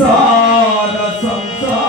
సంసార సంసారాన్ని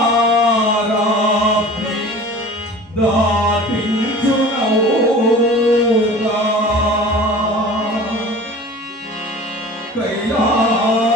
దాటించునవుగా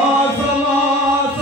కైలాసవాస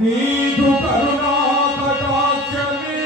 నీదు కరుణా కటాక్షమే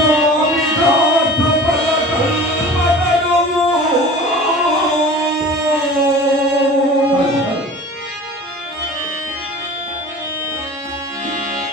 Oh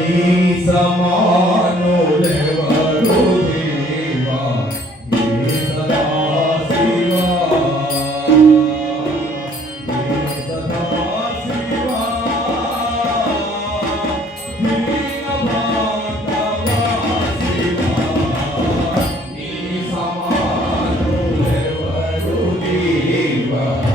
നീ സമാനോലവാ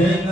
Quem